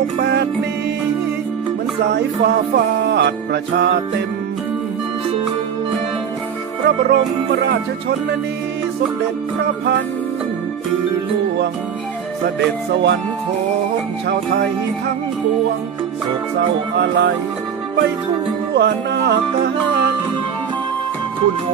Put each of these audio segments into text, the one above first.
68นี้ มันสายฟ้าฟาดประชาเต็มสูพระบรมราชชนนี สมเด็จพระพันปีหลวงเสด็จสวรรคตชาวไทยทั้งปวงโศกเศร้าอะไรไปทั่วหน้ากันคุณโอ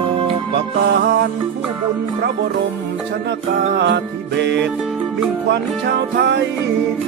ปการผู้บุญพระบรมชนากาธิเบศร มิ่งขวัญชาวไทย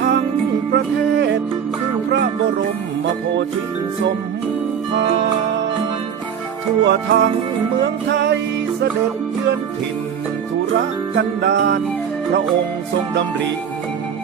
ทั้งประเทศพึ่งพระบรมมาโพธิสมภารทั่วทั้งเมืองไทยเสด็จเยือนถิ่นธุรกันดารพระองค์ทรงดำริ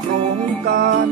โครงการ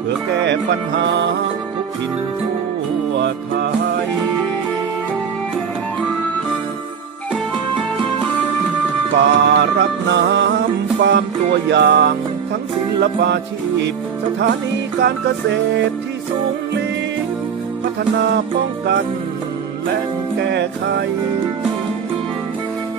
เพื่อแก้ปัญหาทุกถิ่นทั่วไทย ป่ารักน้ำฟาร์มตัวอย่าง ทั้งศิลปาชีพ สถานีการเกษตรที่สูงลิงพัฒนาป้องกันและแก้ไข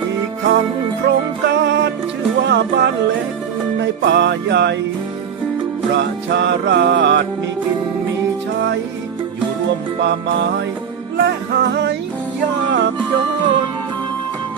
อีกทั้งโครงการชื่อว่าบ้านเล็กในป่าใหญ่ ประชาราชมีกินมีใช้ อยู่ร่วมป่าไม้ และหายยากจน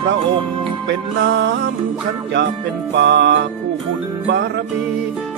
พระองค์เป็นน้ำ ฉันจะเป็นป่าผู้บุญบารมี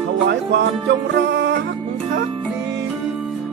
ถวายความจงรักภักดี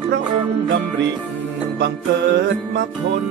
พระองค์ดำริบังเกิดมรรคผล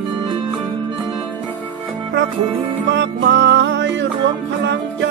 พระคุณมากมายรวมพลังใจ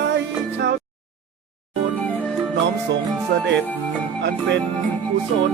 ชาวคนน้อมส่งเสด็จ อันเป็นกุศล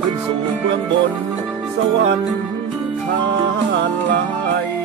ขึ้นสู่เบื้องบน สวรรค์คาลาย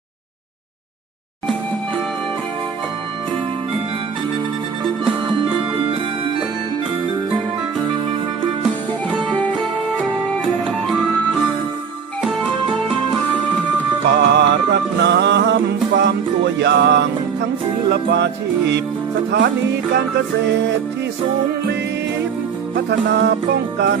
ศิลปาชีพ สถานีการเกษตรที่สูงลีบพัฒนาป้องกัน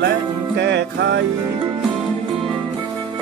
และแก้ไข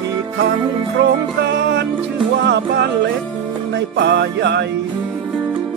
อีกทั้งโครงการชื่อว่าบ้านเล็กในป่าใหญ่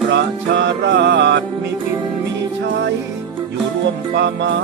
ประชาราชมีกินมีใช้ อยู่ร่วมป่าไม้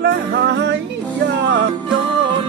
และหายยากจน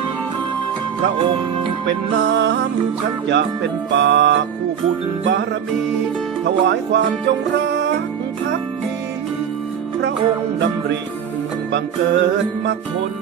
พระองค์เป็นน้ำฉันจะเป็นป่าผู้บุญ วายความจงรักภักดี พระองค์ดำริบังเกิดมรรคผล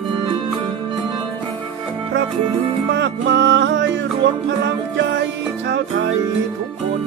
พระคุณมากมายรวมพลังใจชาวไทยทุกคน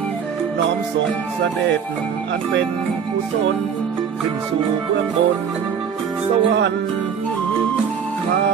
น้อมส่งเสด็จอันเป็นกุศลขึ้นสู่เบื้องบน สวรรค์คา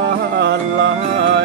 ลาย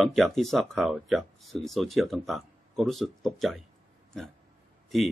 หลังจากที่ทราบข่าวจากสื่อโซเชียลต่างๆ ก็รู้สึกตกใจนะที่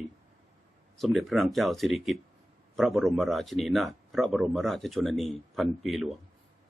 สมเด็จพระนางเจ้าสิริกิติ์พระบรมราชินีนาถพระบรมราชชนนีพันปีหลวง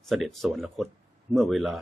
เสด็จสวรรคตเมื่อเวลา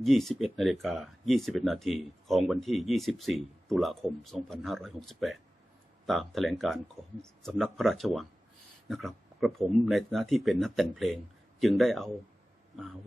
21 นาฬิกา 21 นาทีของวันที่ 24 ตุลาคม 2568 ตามแถลงการของสำนักพระราชวังนะครับ กระผมในฐานะที่เป็นนักแต่งเพลงจึงได้เอา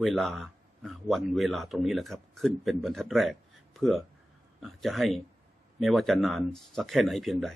เวลา วันเวลาตรงนี้แหละครับ ขึ้นเป็นบรรทัดแรกเพื่อจะให้แม้ว่าจะนานสักแค่ไหนเพียงใด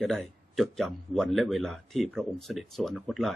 จะได้จดจำวันและเวลาที่พระองค์เสด็จสวรรคตไล่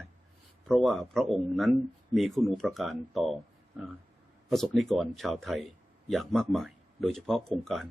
เพราะว่าพระองค์นั้นมีคุณูปการต่ออาพระสงฆ์นิกรชาวไทยอย่างมากมาย โดยเฉพาะโครงการ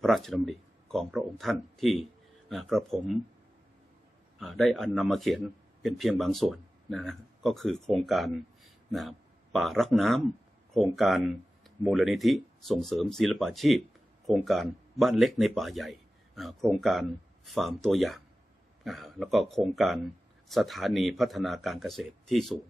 พระราชดำริของพระองค์ท่านที่กระผมได้อันนำมาเขียนเป็นเพียงบางส่วนนะฮะก็คือโครงการนะป่ารักน้ำ โครงการมูลนิธิส่งเสริมศิลปาชีพ โครงการบ้านเล็กในป่าใหญ่ โครงการฟาร์มตัวอย่าง แล้วก็โครงการสถานีพัฒนาการเกษตรที่สูง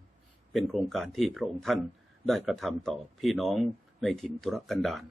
เป็นโครงการที่พระองค์ท่านได้กระทำต่อพี่น้องในถิ่นทุรกันดาร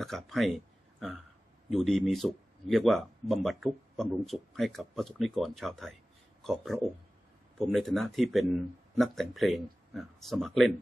นะครับ ให้อยู่ดีมีสุข เรียกว่าบำบัดทุกข์บำรุงสุขให้กับประสบนิกรชาวไทยของพระองค์ ผมในฐานะที่เป็นนักแต่งเพลงสมัครเล่น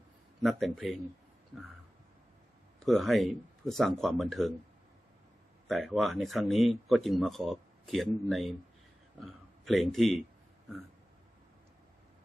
นักแต่งเพลง เพื่อให้เพื่อสร้างความบันเทิง แต่ว่าในครั้งนี้ก็จึงมาขอเขียนในเพลงที่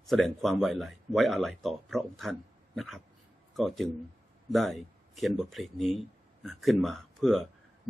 แสดงความไว้ไหลไว้อาลัยต่อพระองค์ท่านนะครับ ก็จึงได้เขียนบทเพลงนี้ขึ้นมาเพื่อ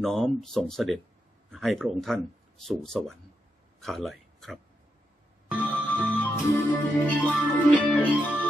น้อมส่งเสด็จให้พระองค์ท่านสู่สวรรค์คาไลครับ Thank you.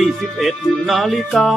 21นาฬิกา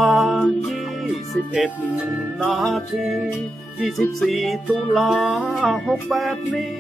21นาที ยี่สิบสี่ตุลาหกแปดนี้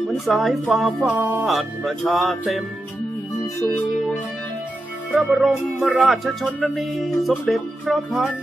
เหมันสายฟ้าฟาดประชาเต็มสวงพระบรมราชชนนีสมเด็จพระพัน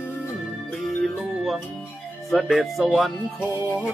ปีหลวง เสด็จสวรรค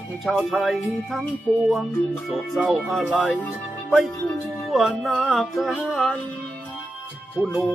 ตชาวไทยทั้งปวงโศกเศร้าอะไรไปทั่วหน้ากันผู้นู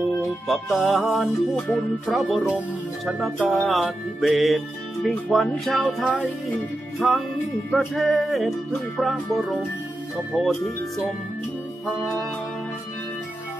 ปการผู้บุญพระบรมชนากาธิเบศร มิ่งขวัญชาวไทย ทั้งประเทศถึงพระบรมพระโพธิสมภาร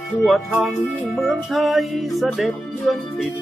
ทั่วทั้งเมืองไทยเสด็จเยือนถิ่น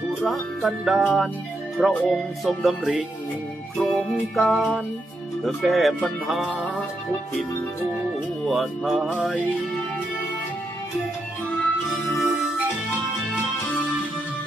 ธุรกันดารพระองค์ทรงดำริโครงการเพื่อแก้ปัญหาทุกถิ่นทั่วไทย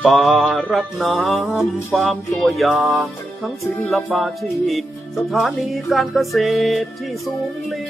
ป่ารักน้ำฟาร์มตัวอย่าง ทั้งศิลปาชีพ สถานีการเกษตรที่สูงลี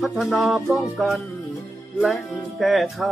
พัฒนาป้องกัน และแก้ไข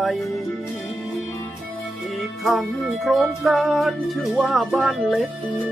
อีกทั้งโครงการชื่อว่าบ้านเล็ก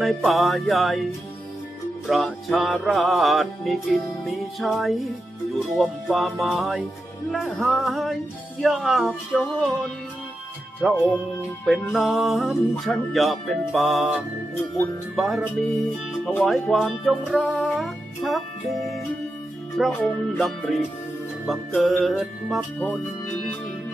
ในป่าใหญ่ ประชาราชมีกินมีใช้ อยู่ร่วมป่าไม้ และหายยากจน ระองค์เป็นน้ำ ฉันอยากเป็นป่าผู้บุญบารมีถวายความจงรักภักดี พระองค์ดำริบังเกิดมรรคผล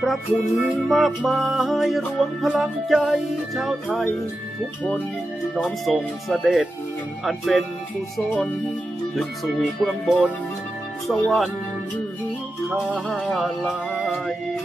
พระคุณมากมายรวมพลังใจชาวไทย ทุกคนน้อมส่งเสด็จ อันเป็นกุศลขึ้นสู่เบื้องบน สวรรค์คาลาย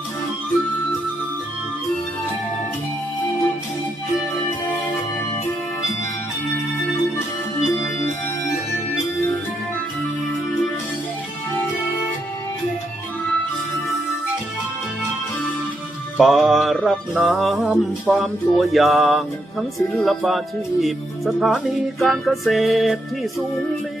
ป่ารักน้ำฟาร์มตัวอย่างทั้งศิลปาชีพ สถานีการเกษตรที่สูงลี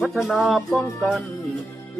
พัฒนาป้องกัน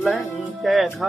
และแก้ไข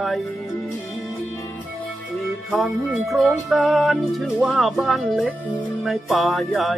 อีกทั้งโครงการชื่อว่าบ้านเล็กในป่าใหญ่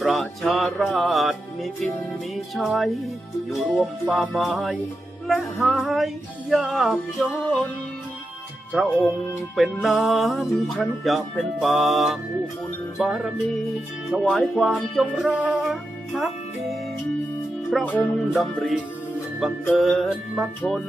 ประชาราชมีกินมีใช้ อยู่ร่วมป่าไม้และหายยากจน พระองค์เป็นน้ำฉันจะเป็นป่าผู้บุญบารมีถวายความจงรักภักดีพระองค์ดำริบังเกิดมรรคผล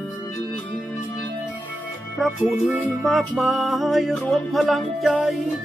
พระคุณมากมายรวมพลังใจ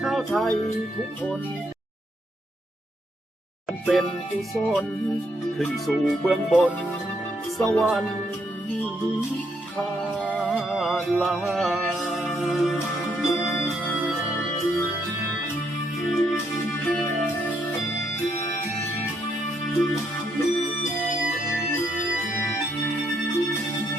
ชาวไทยทุกคนเป็นกุศลขึ้นสู่เบื้องบน สวรรค์พา ล